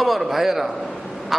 আমার ভাইয়েরা,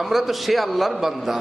আমরা তো সে আল্লাহর বান্দা।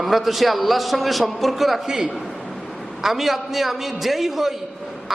আমরা তো সে আল্লাহর সঙ্গে সম্পর্ক রাখি। আমি আপনি, আমি যেই হই,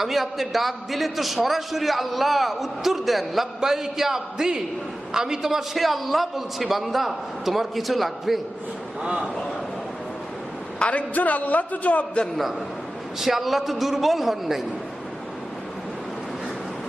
আমি আপনি ডাক দিলে তো সরাসরি আল্লাহ উত্তর দেন। লাব্বাই কে আব্দি? আমি তোমার সে আল্লাহ বলছি, বান্দা, তোমার কিছু লাগবে? আরেকজন আল্লাহ তো জবাব দেন না। সে আল্লাহ তো দুর্বল হন নাই।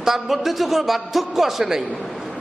তার মধ্যে তো কোনো বার্ধক্য আসে নাই।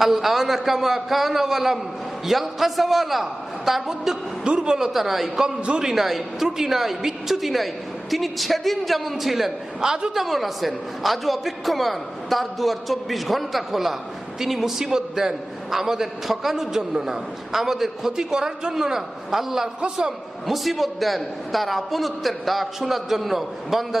الآن كما كان ولم يلقى سوالا তার মধ্যে দুর্বলতা নাই, কমজোরি নাই, ত্রুটি নাই, বিচ্যুতি নাই। তিনি সেদিন যেমন ছিলেন, আজও তেমন আছেন, আজও অপেক্ষমান। তার দুয়ার চব্বিশ ঘণ্টা খোলা। তিনি মুসিবত দেন, আমাদের ঠকানোর জন্য না, আমাদের ক্ষতি করার জন্য না। আল্লাহর কসম, মুসিবত দেন। তার আপনত্বের ডাক শোনার জন্য বান্দা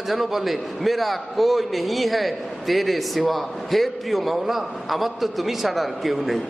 যেন বলে, মেরা কই নেই হ্যাঁ তেরে সেওয়া। হে প্রিয় মাওলা, আমার তো তুমি ছাড়া আর কেউ নেই।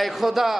এই খোদা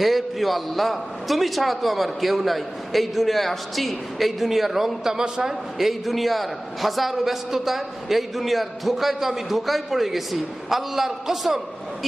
হে প্রিয় আল্লাহ, তুমি ছাড়া তো আমার কেউ নাই। এই দুনিয়ায় আসছি, এই দুনিয়ার রং তামাশায়, এই দুনিয়ার হাজারো ব্যস্ততায়, এই দুনিয়ার ধোকায় তো আমি ধোকায় পড়ে গেছি। আল্লাহর কসম,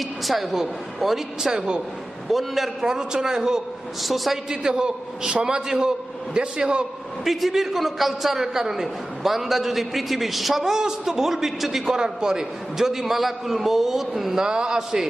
ইচ্ছায় হোক, অনিচ্ছায় হোক বন্যার প্ররোচনায় হোক, সোসাইটিতে হোক, সমাজে হোক দেশে হোক, পৃথিবীর কোনো কালচারের কারণে, বান্দা যদি পৃথিবীর সমস্ত ভুল বিচ্যুতি করার পরে যদি মালাকুল মৌত না আসে,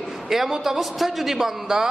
এমত অবস্থায় যদি বান্দা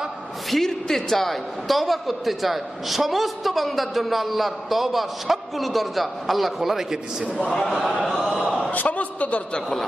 ফিরতে চায় তবা করতে চায়, সমস্ত বান্দার জন্য আল্লাহর তবার সবগুলো দরজা আল্লাহ খোলা রেখে দিছে সমস্ত দরজা খোলা।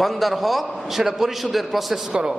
বান্দার হক, সেটা পরিশোধের প্রসেস করো।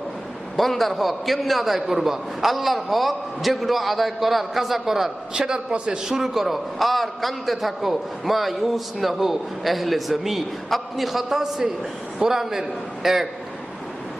বান্দার হক কেমনে আদায় করবা? আল্লাহর হক যেগুলো আদায় করার, কাজা করার, সেটার প্রসেস শুরু করো। আর কানতে থাকো, মা ইউস না হো এহলে জমি। আপনি সে কোরআনের এক,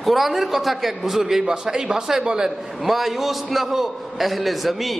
কোরআনের কথাকে এক বুজুর্গ এই ভাষা, এই ভাষায় বলেন, মা ইউস না হো এহলে জমি।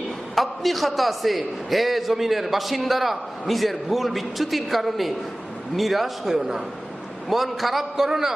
আপনি খতা সে হে জমিনের বাসিন্দারা, নিজের ভুল বিচ্যুতির কারণে নিরাশ হয়েও না। মন খারাপ করো না।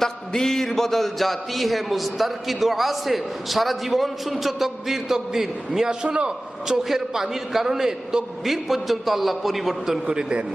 তকদির বদল জাতি হে মুস্তার কি দোয়া সে। সারা জীবন শুনছো তকদির তকদির। মিয়া, শোনো, চোখের পানির কারণে তকদির পর্যন্ত আল্লাহ পরিবর্তন করে দেন।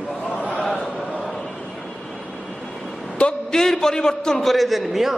তকদির পরিবর্তন করে দেন মিয়া।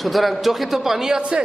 সুতরাং চোখে তো পানি আছে,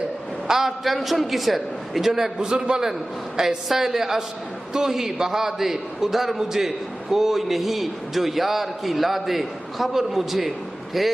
আর টেনশন কিসের? এই জন্য এক বুজুর বলেন তো হি বাহা দে উধার মুঝে কই নেহি জো ইয়ার কি লা দে খবর মুঝে হে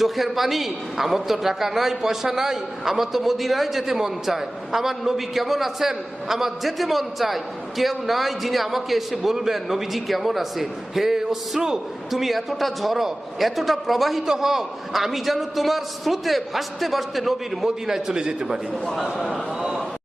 চোখের পানি, আমার তো টাকা নাই, পয়সা নাই, আমার তো মদিনায় যেতে মন চায়। আমার নবী কেমন আছেন? আমার যেতে মন চায়। কেউ নাই যিনি আমাকে এসে বলবেন, নবীজি কেমন আছে? হে অশ্রু, তুমি এতটা ঝড়, এতটা প্রবাহিত হও, আমি যেন তোমার স্রোতে ভাসতে ভাসতে নবীর মদিনায় চলে যেতে পারি।